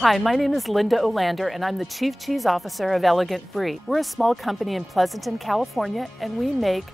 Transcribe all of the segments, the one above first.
Hi, my name is Linda Olander and I'm the Chief Cheese Officer of Elegant Brie. We're a small company in Pleasanton, California and we make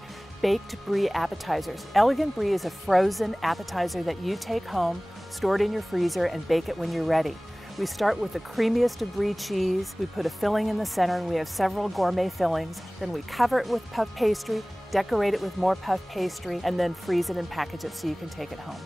baked brie appetizers. Elegant Brie is a frozen appetizer that you take home, store it in your freezer and bake it when you're ready. We start with the creamiest of brie cheese, we put a filling in the center and we have several gourmet fillings. Then we cover it with puff pastry, decorate it with more puff pastry, and then freeze it and package it so you can take it home.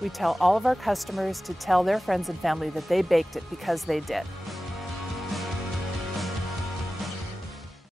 We tell all of our customers to tell their friends and family that they baked it because they did.